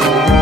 Bye.